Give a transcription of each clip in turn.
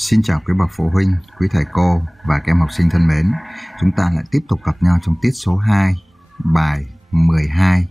Xin chào quý bậc phụ huynh, quý thầy cô và các em học sinh thân mến. Chúng ta lại tiếp tục gặp nhau trong tiết số 2, bài 12.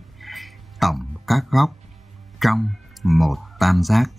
Tổng các góc trong một tam giác.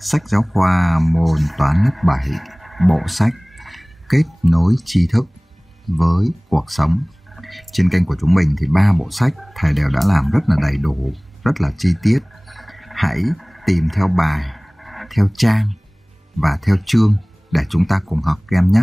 Sách giáo khoa môn toán lớp 7, bộ sách Kết nối tri thức với cuộc sống. Trên kênh của chúng mình thì ba bộ sách thầy đều đã làm rất là đầy đủ, rất là chi tiết. Hãy tìm theo bài, theo trang và theo chương để chúng ta cùng học các em nhé.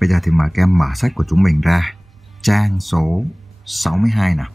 Bây giờ thì mời các em mở sách của chúng mình ra trang số 62 nào.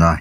Rồi,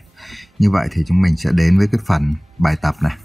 như vậy thì chúng mình sẽ đến với cái phần bài tập này.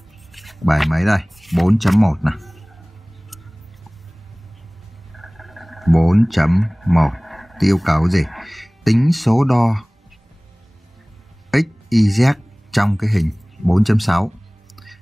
Bài mấy đây? 4.1 nào. 4.1 Yêu cầu gì? Tính số đo x, y, z trong cái hình 4.6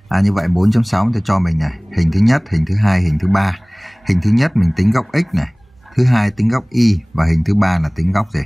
À như vậy 4.6 thì cho mình này, hình thứ nhất, hình thứ hai, hình thứ ba. Hình thứ nhất mình tính góc x này, thứ hai tính góc y và hình thứ ba là tính góc gì?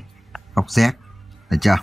Góc z. Được chưa?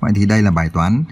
Vậy thì đây là bài toán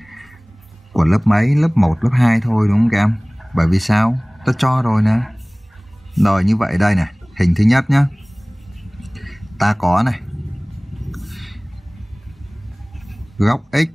của lớp mấy? Lớp 1, lớp 2 thôi đúng không các em? Bởi vì sao? Ta cho rồi nè. Rồi như vậy đây này, hình thứ nhất nhá. Ta có này. Góc x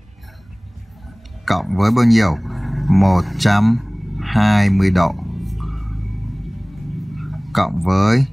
cộng với bao nhiêu? 100 20 độ cộng với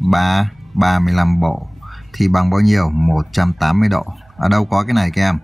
3 35 độ thì bằng bao nhiêu? 180 độ. Ở đâu có cái này các em?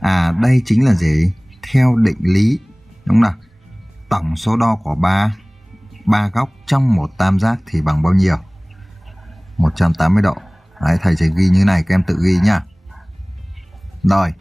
À đây chính là gì? Theo định lý đúng không? Tổng số đo của ba ba góc trong một tam giác thì bằng bao nhiêu? 180 độ. Đấy, thầy sẽ ghi như này các em tự ghi nhá. Rồi.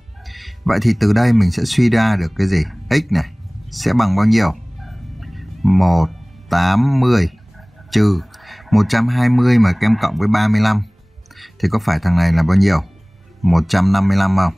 Vậy thì từ đây mình sẽ suy ra được cái gì? x này sẽ bằng bao nhiêu? 180 trừ 120 mà kem cộng với 35 thì có phải thằng này là bao nhiêu? 155 không?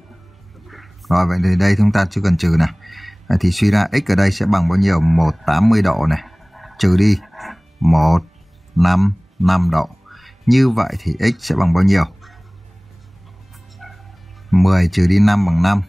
Rồi, vậy thì đây chúng ta chưa cần trừ nè. Thì suy ra x ở đây sẽ bằng bao nhiêu? 180 độ này. Trừ đi 155 độ. Như vậy thì x sẽ bằng bao nhiêu? 10 trừ đi 5 bằng 5.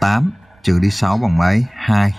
8 trừ đi 6 bằng mấy? 2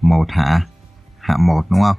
một hạ hạ một đúng không?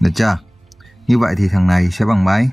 Được chưa? Như vậy thì thằng này sẽ bằng mấy?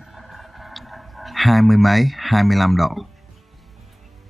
Hai mươi mấy, hai mươi lăm độ.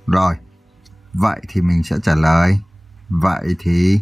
Rồi. Vậy thì mình sẽ trả lời. Vậy thì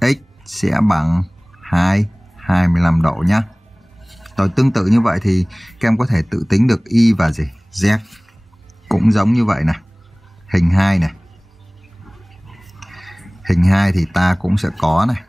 x sẽ bằng 2 25 độ nhé rồi tương tự như vậy thì các em có thể tự tính được y và gì? Z. Cũng giống như vậy nè. Hình 2 này Hình 2 thì ta cũng sẽ có này.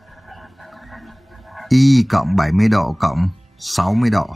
Y cộng 70 độ cộng 60 độ.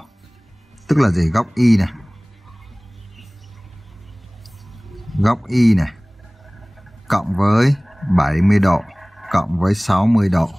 Tức là gì? Góc Y này. Góc Y này. Cộng với 70 độ cộng với 60 độ.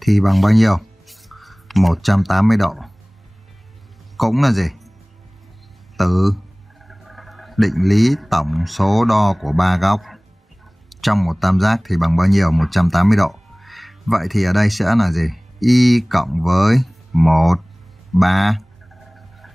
Thì bằng bao nhiêu? 180 độ. Cũng là gì? Từ định lý tổng số đo của ba góc trong một tam giác thì bằng bao nhiêu? 180 độ. Vậy thì ở đây sẽ là gì? Y cộng với 1, 3,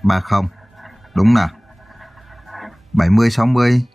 30. Đúng nào? 70, 60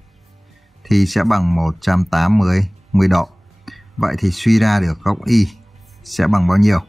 thì sẽ bằng 180 10 độ. Vậy thì suy ra được góc Y sẽ bằng bao nhiêu?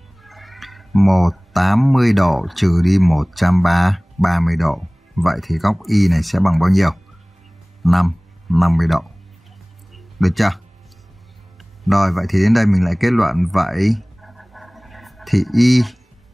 180 độ trừ đi 130 độ. Vậy thì góc Y này sẽ bằng bao nhiêu? 5, 50 độ. Được chưa? Rồi vậy thì đến đây mình lại kết luận vậy thì y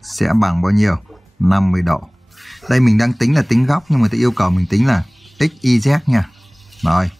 sẽ bằng bao nhiêu? 50 độ. Đây mình đang tính là tính góc nhưng mà tôi yêu cầu mình tính là x, y, z nha. Rồi,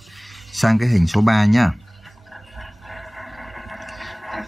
sang cái hình số 3 nhá.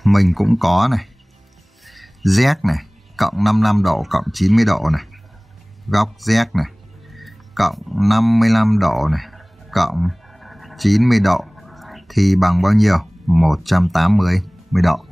Mình cũng có này. Z này, cộng 55 độ cộng 90 độ này. Góc Z này, cộng 55 độ này, cộng 90 độ thì bằng bao nhiêu? 180 độ.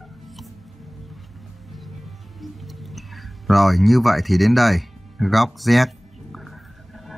Rồi như vậy thì đến đây góc Z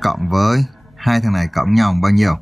cộng với hai thằng này cộng nhau bao nhiêu?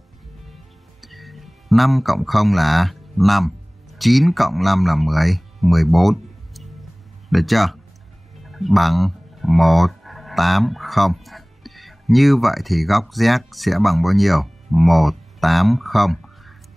5 cộng 0 là 5. 9 cộng 5 là 10, 14. Được chưa? Bằng 180. Như vậy thì góc Z sẽ bằng bao nhiêu? 180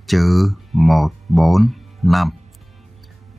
trừ 1, 4, 5.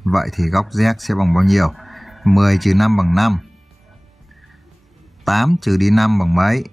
Vậy thì góc Z sẽ bằng bao nhiêu? 10 trừ 5 bằng 5. 8 trừ đi 5 bằng mấy?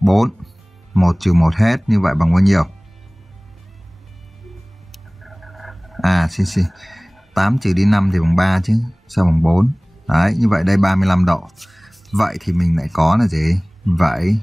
4. 1 trừ 1 hết, như vậy bằng bao nhiêu? À, xin xin. 8 trừ đi 5 thì bằng 3 chứ, sao bằng 4? Đấy, như vậy đây 35 độ. Vậy thì mình lại có là gì? Vậy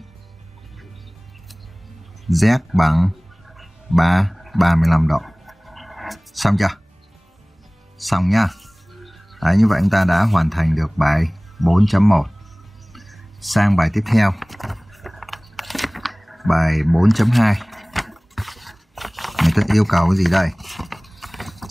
Z bằng 3, 35 độ. Xong chưa? Xong nha. Đấy, như vậy chúng ta đã hoàn thành được bài 4.1. Sang bài tiếp theo. Bài 4.2. Người ta yêu cầu cái gì đây?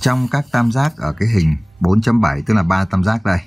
Trong các tam giác ở cái hình 4.7 tức là ba tam giác đây.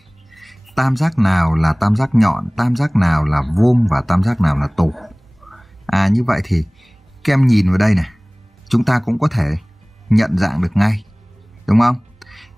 Tam giác nào là tam giác nhọn, tam giác nào là vuông và tam giác nào là tủ. À như vậy thì các em nhìn vào đây này, chúng ta cũng có thể nhận dạng được ngay. Đúng không?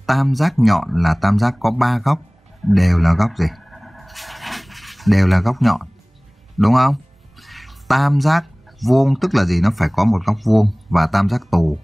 Tam giác nhọn là tam giác có ba góc, đều là góc gì? Đều là góc nhọn. Đúng không? Tam giác vuông tức là gì? Nó phải có một góc vuông, và tam giác tù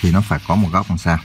thì nó phải có một góc làm sao?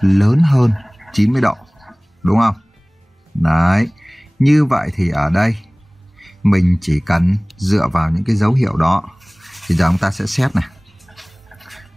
Lớn hơn 90 độ. Đúng không? Đấy. Như vậy thì ở đây mình chỉ cần dựa vào những cái dấu hiệu đó thì giờ chúng ta sẽ xét này.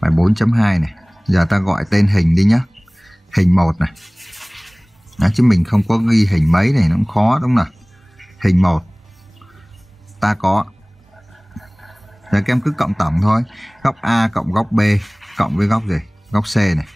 Bài 4.2 này. Giờ ta gọi tên hình đi nhá. Hình 1 này. Đó, chứ mình không có ghi hình mấy này nó cũng khó đúng không nào? Hình 1. Ta có Giờ các em cứ cộng tổng thôi. Góc A cộng góc B cộng với góc gì? Góc C này.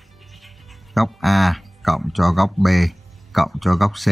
Góc A cộng cho góc B cộng cho góc C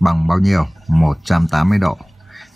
bằng bao nhiêu? 180 độ.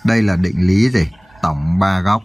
Đây là định lý gì? Tổng 3 góc.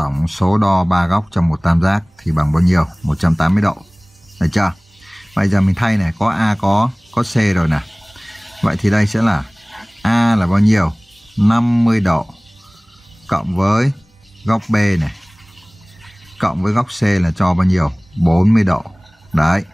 Tổng số đo ba góc trong một tam giác thì bằng bao nhiêu? 180 độ. Được chưa? Bây giờ mình thay này, có A có có C rồi nè. Vậy thì đây sẽ là A là bao nhiêu? 50 độ cộng với góc B này cộng với góc C là cho bao nhiêu? 40 độ. Đấy.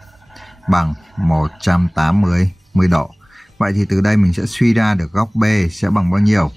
Bằng 180 10 độ. Vậy thì từ đây mình sẽ suy ra được góc B sẽ bằng bao nhiêu?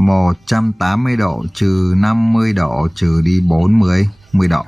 180 độ trừ 50 độ trừ đi 40 10 độ.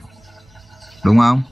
Đúng không?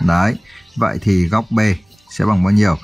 Đấy. Vậy thì góc B sẽ bằng bao nhiêu?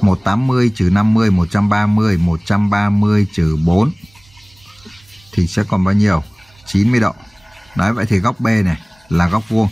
180 trừ 50 130 130 trừ 4 thì sẽ còn bao nhiêu? 90 độ. Đấy, vậy thì góc B này là góc vuông.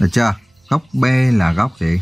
Được chưa? Góc B là góc gì?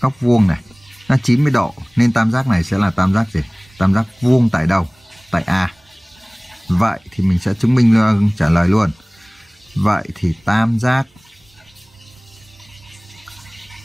Góc vuông này. Nó 90 độ, nên tam giác này sẽ là tam giác gì? Tam giác vuông tại đâu? Tại A. Vậy thì mình sẽ chứng minh luôn trả lời luôn. Vậy thì tam giác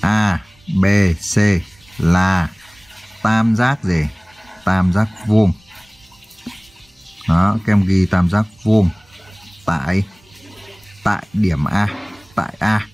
A, B, C là tam giác gì? Tam giác vuông. Đó, các em ghi tam giác vuông tại tại điểm A, tại A.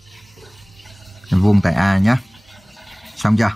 Vuông tại A nhé. Xong chưa?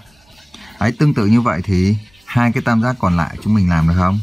Đấy, tương tự như vậy thì hai cái tam giác còn lại chúng mình làm được không?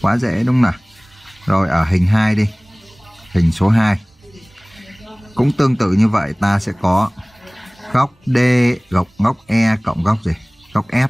Quá dễ đúng không nào? Rồi ở hình 2 đi. Hình số 2. Cũng tương tự như vậy ta sẽ có góc D, góc góc E cộng góc gì? Góc F.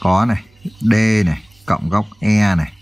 Có này, D này, cộng góc E này,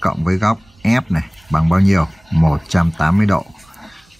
cộng với góc F này bằng bao nhiêu? 180 độ.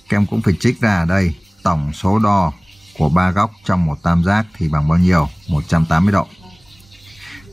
Các em cũng phải trích ra ở đây tổng số đo của ba góc trong một tam giác thì bằng bao nhiêu? 180 độ.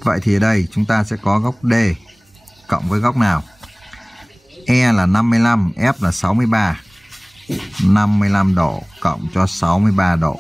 Vậy thì ở đây chúng ta sẽ có góc D cộng với góc nào? E là 55, F là 63. 55 độ cộng cho 63 độ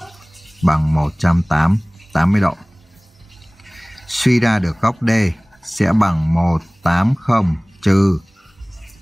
bằng 180 độ. Suy ra được góc D sẽ bằng 180 trừ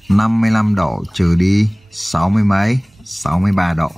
55 độ trừ đi 60 mấy 63 độ.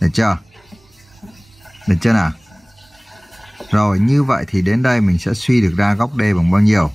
Được chưa? Được chưa nào? Rồi như vậy thì đến đây mình sẽ suy được ra góc D bằng bao nhiêu?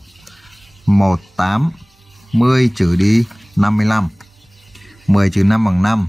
180 trừ đi 55. 10 trừ 5 bằng 5.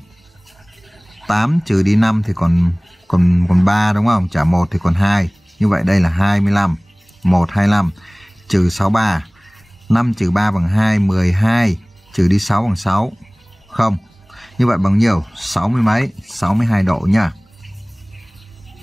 8 trừ đi 5 thì còn còn còn 3 đúng không? Trả 1 thì còn 2. Như vậy đây là 25. 125 trừ 63. 5 trừ 3 bằng 2, 12 trừ đi 6 bằng 6. Không. Như vậy bằng nhiều? 60 mấy? 62 độ nha.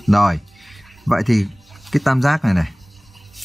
Rồi. Vậy thì cái tam giác này này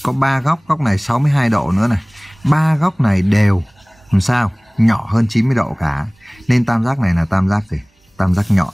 có ba góc, góc này 62 độ nữa này. Ba góc này đều làm sao? Nhỏ hơn 90 độ cả. Nên tam giác này là tam giác gì? Tam giác nhọn.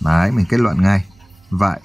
đấy mình kết luận ngay vậy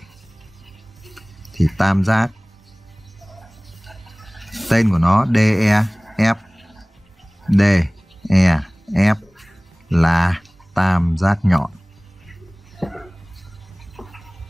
thì tam giác tên của nó DE F D E F là tam giác nhọn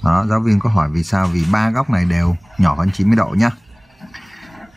đó giáo viên có hỏi vì sao vì ba góc này đều nhỏ hơn 90 độ nhé.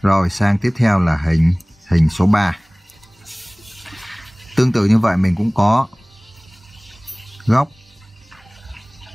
rồi, sang tiếp theo là hình hình số 3 tương tự như vậy, mình cũng có góc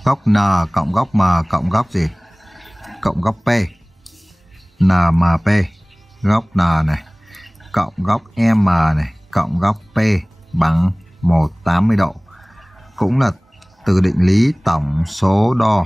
góc N cộng góc M cộng góc gì? Cộng góc P. NMP góc N này. Cộng góc M này, cộng góc P bằng 180 độ. Cũng là từ định lý tổng số đo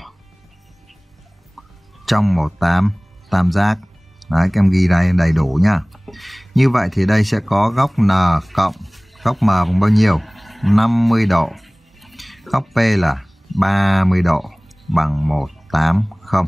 trong màu tam tam giác. Đấy, các em ghi đây đầy đủ nhá. Như vậy thì đây sẽ có góc N cộng góc M bằng bao nhiêu? 50 độ. Góc P là 30 độ bằng 180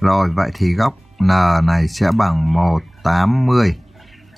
rồi, vậy thì góc N này sẽ bằng 180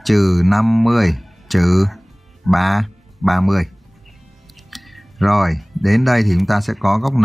trừ 50 trừ 3 30 rồi, đến đây thì chúng ta sẽ có góc N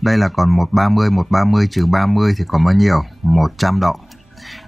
đây là còn 130 130 trừ 30 thì còn bao nhiêu? 100 độ.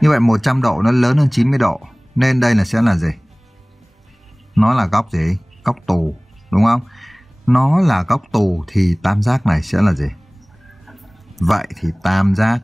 Như vậy 100 độ nó lớn hơn 90 độ, nên đây là sẽ là gì? Nó là góc gì? Góc tù, đúng không? Nó là góc tù thì tam giác này sẽ là gì? Vậy thì tam giác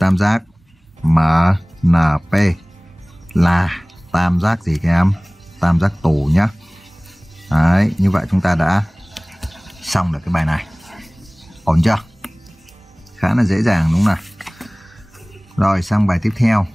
tam giác MNP là tam giác gì các em? Tam giác tù nhá. Đấy, như vậy chúng ta đã xong được cái bài này. Ổn chưa? Khá là dễ dàng đúng không nào? Rồi sang bài tiếp theo.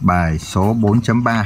Bài số 4.3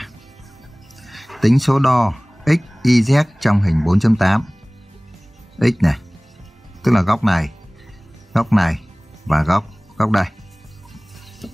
tính số đo x, y, z trong hình 4.8 x này tức là góc này góc này và góc góc đây.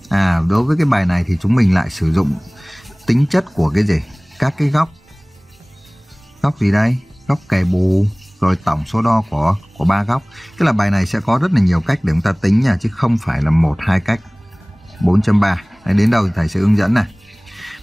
À đối với cái bài này thì chúng mình lại sử dụng tính chất của cái gì? Các cái góc. Góc gì đây? Góc kề bù rồi tổng số đo của của ba góc. Tức là bài này sẽ có rất là nhiều cách để chúng ta tính nha chứ không phải là một hai cách. 4.3 đến đâu thì thầy sẽ hướng dẫn này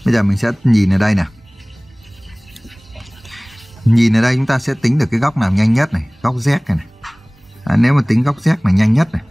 bây giờ mình sẽ nhìn ở đây nè. Nhìn ở đây chúng ta sẽ tính được cái góc nào nhanh nhất này góc z này, này. À, nếu mà tính góc z là nhanh nhất này.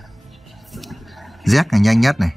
Z là nhanh nhất này.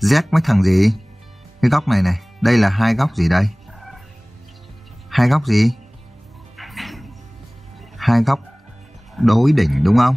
Z mấy thằng gì? Cái góc này này. Đây là hai góc gì đây? Hai góc gì? Hai góc đối đỉnh đúng không?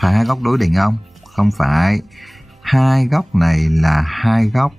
Phải hai góc đối đỉnh không? Không phải. Hai góc này là hai góc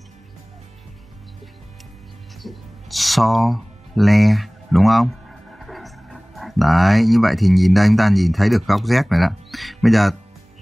so, le đúng không? Đấy, như vậy thì nhìn đây chúng ta nhìn thấy được góc z này đó. Bây giờ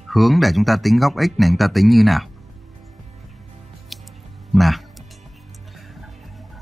hướng để chúng ta tính góc x này, chúng ta tính như nào? Nào.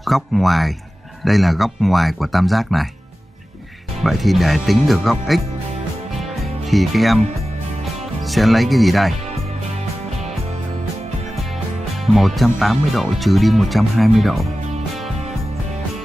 Góc ngoài. Đây là góc ngoài của tam giác này vậy thì để tính được góc x thì các em sẽ lấy cái gì đây? 180 độ trừ đi 120 độ.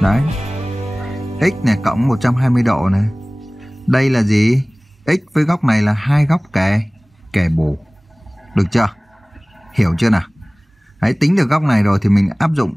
Đấy. X này cộng 120 độ này đây là gì? X với góc này là hai góc kề kề bù. Được chưa? Hiểu chưa nào? Hãy tính được góc này rồi thì mình áp dụng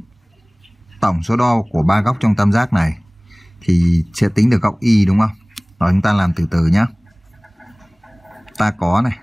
tổng số đo của ba góc trong tam giác này thì sẽ tính được góc y đúng không? Rồi chúng ta làm từ từ nhé. Ta có này.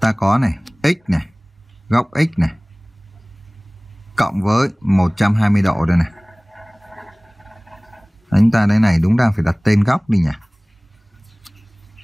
Ta có này, x này, góc x này cộng với 120 độ đây này. Đấy, chúng ta đây này đúng đang phải đặt tên góc đi nhỉ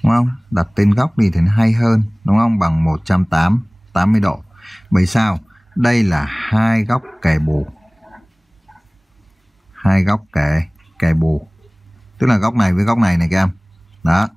đúng không đặt tên góc đi thì nó hay hơn đúng không bằng 180 độ bởi sao đây là hai góc kề bù hai góc kề kề bù. Tức là góc này với góc này này các em. Đó.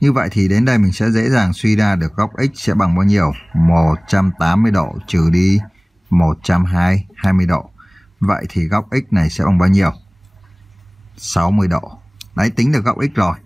Như vậy thì đến đây mình sẽ dễ dàng suy ra được góc x sẽ bằng bao nhiêu? 180 độ trừ đi 120 độ. Vậy thì góc x này sẽ bằng bao nhiêu? 60 độ. Đấy, tính được góc x rồi.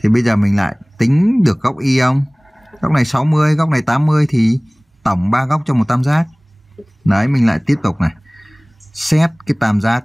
Thì bây giờ mình lại tính được góc y không? Góc này 60 góc này 80 thì tổng ba góc trong một tam giác. Đấy, mình lại tiếp tục này. Xét cái tam giác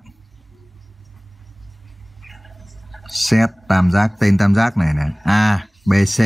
xét tam giác, tên tam giác này này a, b, c.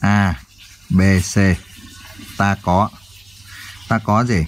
A, b, c. Ta có. Ta có gì?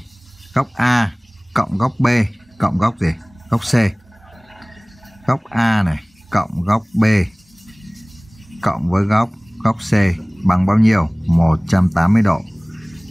Góc a cộng góc b cộng góc gì? Góc C. Góc A này cộng góc B cộng với góc góc C bằng bao nhiêu? 180 độ.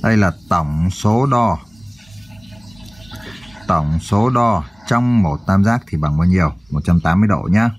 Đây là tổng số đo. Tổng số đo trong một tam giác thì bằng bao nhiêu? 180 độ nhá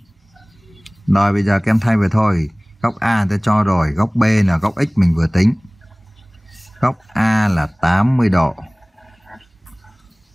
rồi bây giờ các em thay về thôi. Góc A ta cho rồi, góc B là góc X mình vừa tính. Góc A là 80 độ.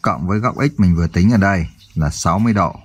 Cộng với góc X mình vừa tính ở đây là 60 độ,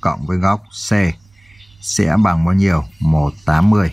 cộng với góc C sẽ bằng bao nhiêu? 180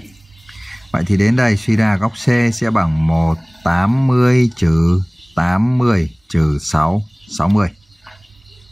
vậy thì đến đây suy ra góc C sẽ bằng 180 trừ 80 trừ 6 60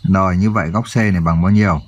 rồi như vậy góc C này bằng bao nhiêu?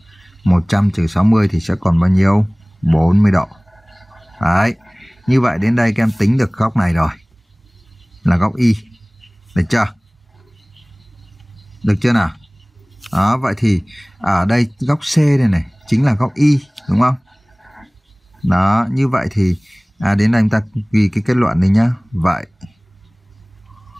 100 trừ 60 thì sẽ còn bao nhiêu? 40 độ. Đấy, Như vậy đến đây các em tính được góc này rồi. Là góc Y. Được chưa? Được chưa nào? Đó, vậy thì Ở đây góc C này này, Chính là góc Y, đúng không? Đó, như vậy thì À đến đây chúng ta ghi cái kết luận này nhá. Vậy.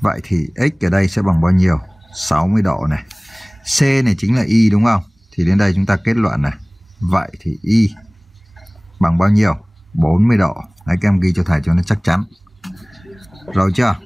Vậy thì x ở đây sẽ bằng bao nhiêu? 60 độ này. C này chính là Y, đúng không? Thì đến đây chúng ta kết luận này Vậy thì Y bằng bao nhiêu? 40 độ. Đấy các em ghi cho thầy cho nó chắc chắn. Rồi chưa?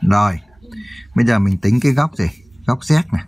Rồi. Bây giờ mình tính cái góc gì? Góc Z này.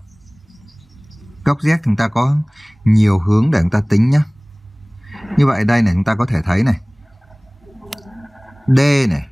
Góc Z chúng ta có nhiều hướng để chúng ta tính nhé. Như vậy đây này chúng ta có thể thấy này. D này,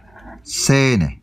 C này.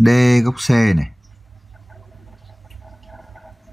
D góc C này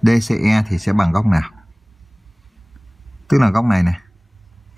DCE thì sẽ bằng góc nào? Tức là góc này này.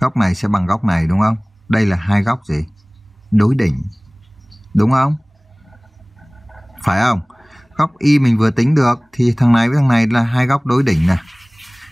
Góc này sẽ bằng góc này, đúng không? Đây là hai góc gì? Đối đỉnh. Đúng không? Phải không? Góc Y mình vừa tính được thì thằng này với thằng này là hai góc đối đỉnh nè.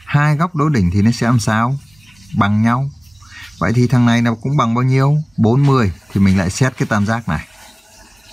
Hai góc đối đỉnh thì nó sẽ làm sao? Bằng nhau. Vậy thì thằng này là cũng bằng bao nhiêu? 40 thì mình lại xét cái tam giác này.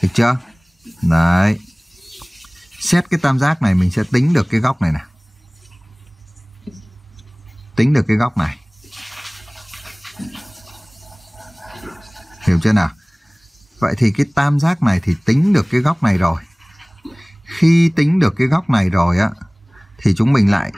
Được chưa? Đấy. Xét cái tam giác này, mình sẽ tính được cái góc này nè tính được cái góc này. Hiểu chưa nào? Vậy thì cái tam giác này thì tính được cái góc này rồi. Khi tính được cái góc này rồi á, thì chúng mình lại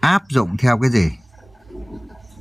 áp dụng theo cái gì?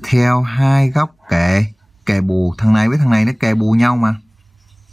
Theo hai góc kề kề bù. Thằng này với thằng này nó kề bù nhau mà.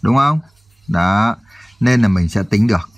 Đúng không? Đó nên là mình sẽ tính được.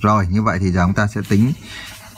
Rồi, như vậy thì giờ chúng ta sẽ tính.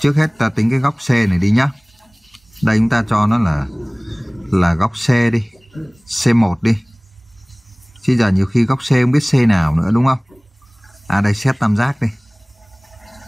Trước hết ta tính cái góc C này đi nhá. Đây chúng ta cho nó là Là góc C đi. C1 đi. Chứ giờ nhiều khi góc C không biết C nào nữa, đúng không? À đây, xét tam giác đi.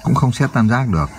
Cũng không xét tam giác được.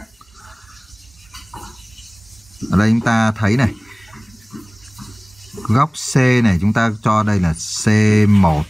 Ở đây chúng ta thấy này. Góc C này chúng ta cho đây là C1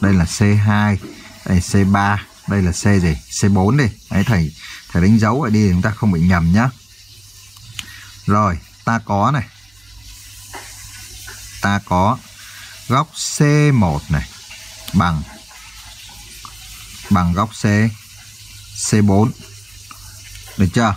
Đây là C2 đây C3 đây là C gì? C4 đi. Đấy, thầy thầy đánh dấu ở đi chúng ta không bị nhầm nhá. Rồi, ta có này. Ta có góc C1 này. Bằng. Bằng góc C C4 được chưa?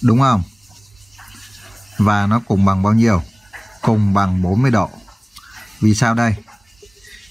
Đúng không? Và nó cùng bằng bao nhiêu? Cùng bằng 40 độ. Vì sao đây?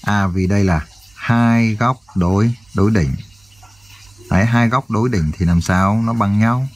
À vì đây là hai góc đối đối đỉnh. Đấy, hai góc đối đỉnh thì làm sao nó bằng nhau?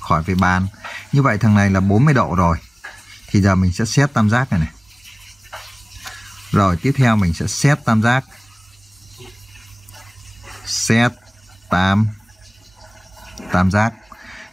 Khỏi phải bàn. Như vậy thằng này là 40 độ rồi. Thì giờ mình sẽ xét tam giác này này. Rồi tiếp theo mình sẽ xét tam giác. Xét tam tam giác.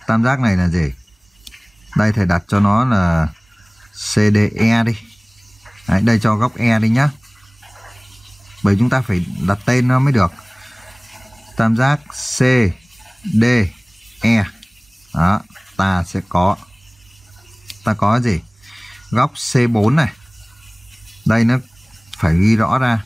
Tam giác này là gì? Đây thầy đặt cho nó là CDE đi. Đấy, đây cho góc E đi nhá bởi chúng ta phải đặt tên nó mới được. Tam giác C D E. Đó ta sẽ có. Ta có gì? Góc C4 này. Đây nó phải ghi rõ ra.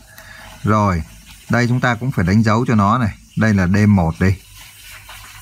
Rồi đây chúng ta cũng phải đánh dấu cho nó này. Đây là D1 đi.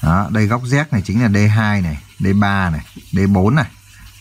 Đó, đây góc Z này chính là D2 này D3 này D4 này.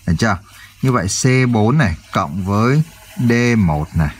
Được chưa? Như vậy C4 này cộng với D1 này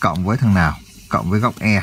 cộng với thằng nào? Cộng với góc E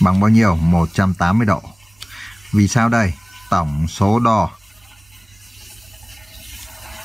bằng bao nhiêu? 180 độ. Vì sao đây? Tổng số đo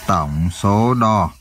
tổng số đo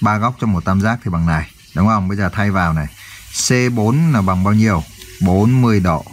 ba góc trong một tam giác thì bằng này Đúng không? Bây giờ thay vào này. C4 là bằng bao nhiêu? 40 độ.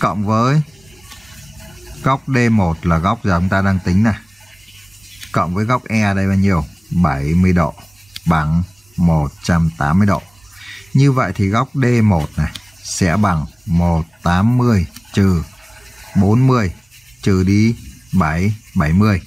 Cộng với góc D1 là góc giờ chúng ta đang tính này. Cộng với góc E đây bao nhiêu? 70 độ bằng 180 độ. Như vậy thì góc D1 này sẽ bằng 180 trừ 40 trừ đi 7 70.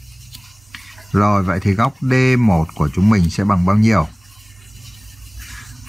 Rồi, vậy thì góc D1 của chúng mình sẽ bằng bao nhiêu?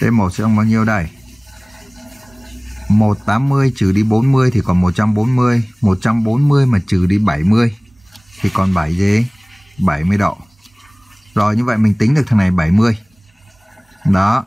D1 sẽ bằng bao nhiêu đây? 180 trừ đi 40 thì còn 140 140 mà trừ đi 70 Thì còn 7 gì? 70 độ Rồi, như vậy mình tính được thằng này 70 Đó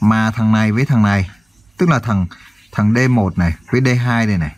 mà thằng này với thằng này Tức là thằng thằng D1 này với D2 đây này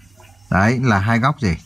Đấy, là hai góc gì?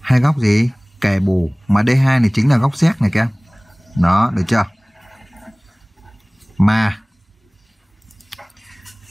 Hai góc gì? kẻ bù Mà D2 này chính là góc xét này các em Đó, được chưa? Mà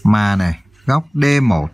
Mà này, góc D1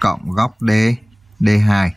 cộng góc D D2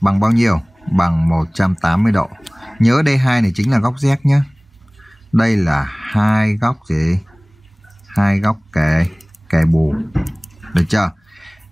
bằng bao nhiêu? Bằng 180 độ. Nhớ D2 này chính là góc Z nhé. Đây là hai góc gì? Hai góc kề kề bù. Được chưa?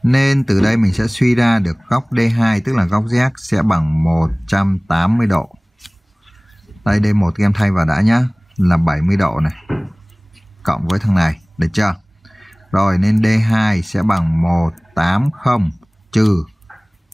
Nên từ đây mình sẽ suy ra được góc D2 tức là góc Z sẽ bằng 180 độ. Đây D1 các em thay vào đã nhá, là 70 độ này. Cộng với thằng này, được chưa? Rồi nên D2 sẽ bằng 180 trừ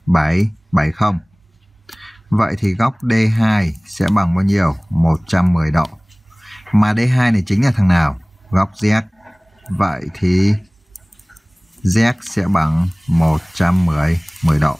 770. Vậy thì góc D2 sẽ bằng bao nhiêu? 110 độ. Mà D2 này chính là thằng nào? Góc Z. Vậy thì Z sẽ bằng 110 10 độ.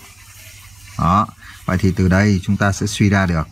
Đó. Vậy thì từ đây chúng ta sẽ suy ra được.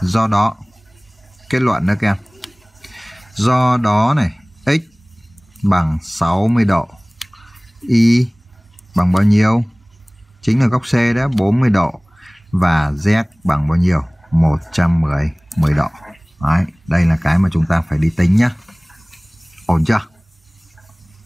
Do đó, kết luận đó các em. Do đó này, x bằng 60 độ. Y bằng bao nhiêu? Chính là góc C đó, 40 độ. Và Z bằng bao nhiêu? 110 10 độ. Đấy, đây là cái mà chúng ta phải đi tính nhá. Ổn chưa?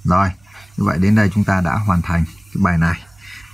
Rồi, như vậy đến đây chúng ta đã hoàn thành cái bài này.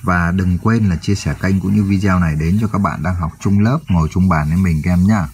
Và đừng quên là chia sẻ kênh cũng như video này đến cho các bạn đang học chung lớp ngồi chung bàn với mình các em nhá.